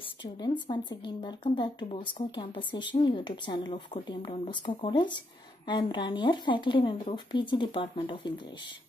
Dear students, once again welcome back to Bosco Campus Vision YouTube channel of Kottayam Don Bosco College. I am Ranier, faculty member of PG Department of English.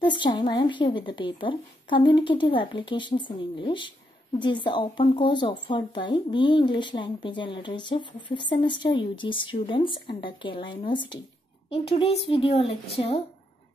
This time I am here with the paper Communicative Applications in English, which is the open course offered by BA English Language and Literature for 5th semester UG students under Kerala University. In today's video lecture,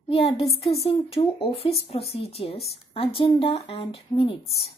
we are discussing two office procedures, agenda and minutes.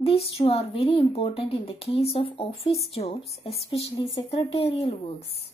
These two are very important in the case of office jobs, especially secretarial works.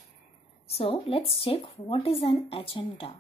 So let's check what is an agenda.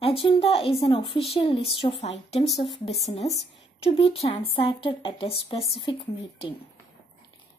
Agenda is an official list of items of business to be transacted at a specific meeting.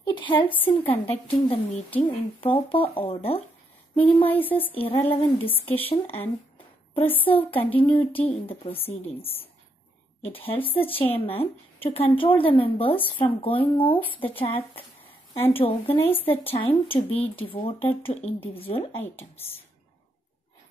It helps in conducting the meeting in proper order, minimizes irrelevant discussion and preserve continuity in the proceedings. It helps the chairman to control the members from going off the track and to organize the time to be devoted to individual items.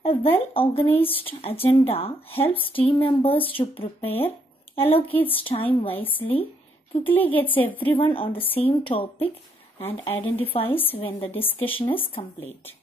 A well organized agenda helps team members to prepare, allocates time wisely, quickly gets everyone on the same topic, and identifies when the discussion is complete.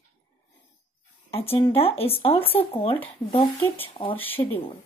Agenda is also called docket or schedule.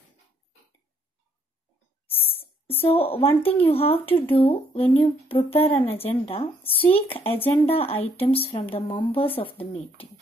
So, one thing you have to do when you prepare an agenda, seek agenda items from the members of the meeting.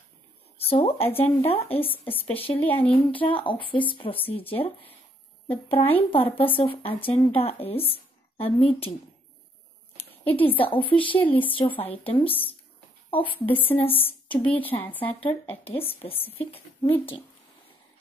So, agenda is especially an intra office procedure. The prime purpose of agenda is a meeting. It is the official list of items of business to be transacted at a specific meeting.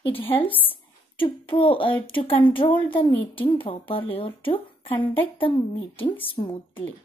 It helps to pro, uh, to control the meeting properly or to conduct the meeting smoothly.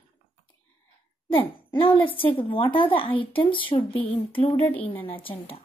Then now let's check what are the items should be included in an agenda.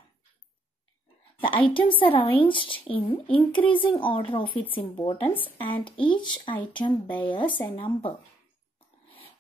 The items are arranged in increasing order of its importance and each item bears a number.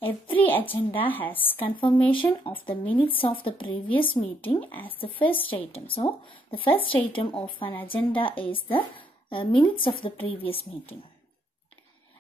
Every agenda has confirmation of the minutes of the previous meeting as the first item. So, the first item of an agenda is the uh, minutes of the previous meeting.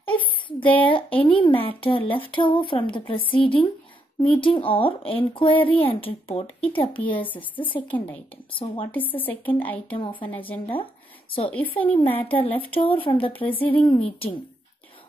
If there any matter left over from the preceding meeting or inquiry and report, it appears as the second item. So, what is the second item of an agenda? So, if any matter left over from the preceding meeting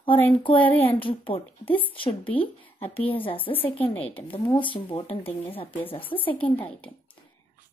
or inquiry and report, this should be appears as the second item. The most important thing is appears as the second item.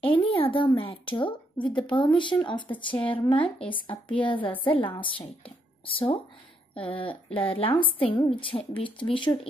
Any other matter with the permission of the chairman is appears as the last item. So, uh, the last thing which, which we should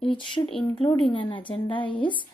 which should include in an agenda is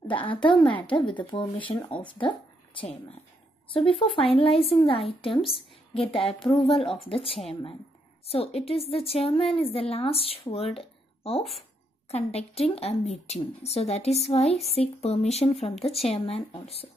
the other matter with the permission of the chairman. So, before finalizing the items, get the approval of the chairman. So, it is the chairman is the last word of conducting a meeting. So that is why seek permission from the chairman also.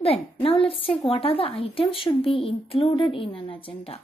Then now let's check what are the items should be included in an agenda.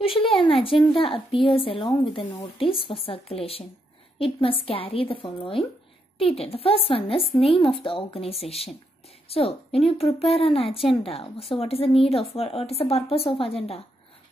Usually an agenda appears along with a notice for circulation. It must carry the following detail. The first one is name of the organization. So when you prepare an agenda, so what is the need of what, what is the purpose of agenda?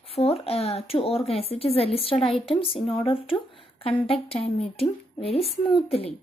For uh, to organize it is a listed items in order to conduct time meeting very smoothly.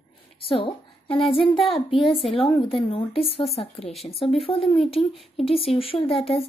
So, an agenda appears along with a notice for circulation. So, before the meeting, it is usual that a,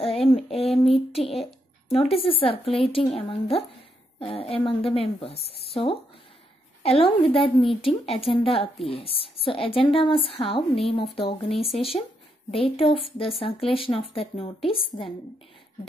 a, a meeting a notice is circulating among the uh, among the members. So, along with that meeting, agenda appears. So, agenda must have name of the organization, date of the circulation of that notice, then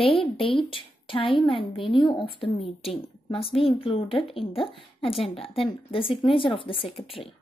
day, date, time and venue of the meeting must be included in the agenda. Then the signature of the secretary.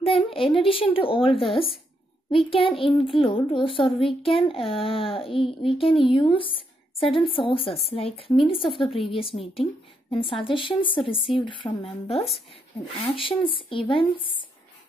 Then in addition to all this, we can include or we can uh, we can use certain sources like minutes of the previous meeting, then suggestions received from members, then actions, events,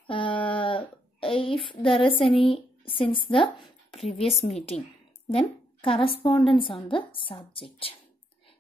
uh, if there is any since the previous meeting. Then correspondence on the subject.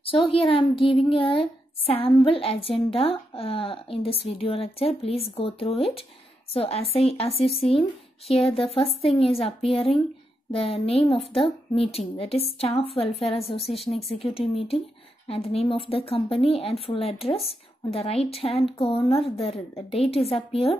So here I am giving a sample agenda uh, in this video lecture. Please go through it. So as I as you've seen here the first thing is appearing the name of the meeting that is Staff Welfare Association Executive Meeting and the name of the company and full address on the right hand corner the, the date is appeared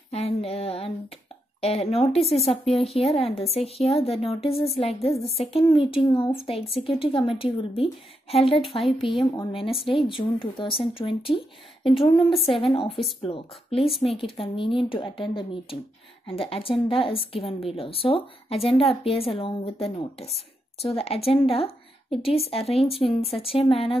and uh, and a notice is appear here and the say here the notice is like this. The second meeting of the executive committee will be held at 5 pm on wednesday june 2020 in room number 7 office block. Please make it convenient to attend the meeting. And the agenda is given below. So agenda appears along with the notice. So the agenda it is arranged in such a manner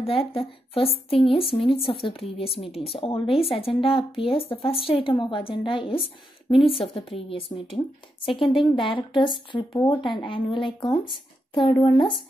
that the first thing is minutes of the previous meeting. So always agenda appears. The first item of agenda is minutes of the previous meeting. Second thing directors report and annual accounts. Third one is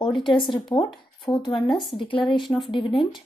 auditors report. Fourth one is declaration of dividend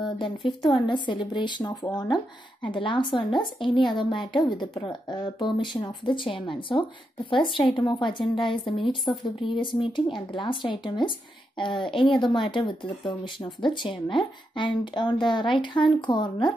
uh, then fifth one is celebration of Onam and the last one is any other matter with the per, uh, permission of the chairman. So the first item of agenda is the minutes of the previous meeting and the last item is uh, any other matter with the permission of the chairman and on the right hand corner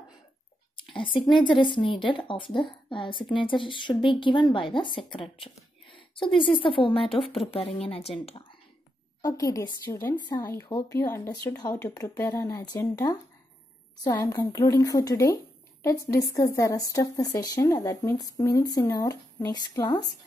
a signature is needed of the uh, signature should be given by the secretary. So this is the format of preparing an agenda. Okay dear students, I hope you understood how to prepare an agenda. So I am concluding for today. Let's discuss the rest of the session that means minutes in our next class.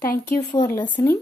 Thank you for listening.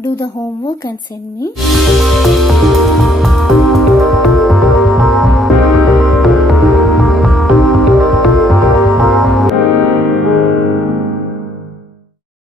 Do the homework and send me.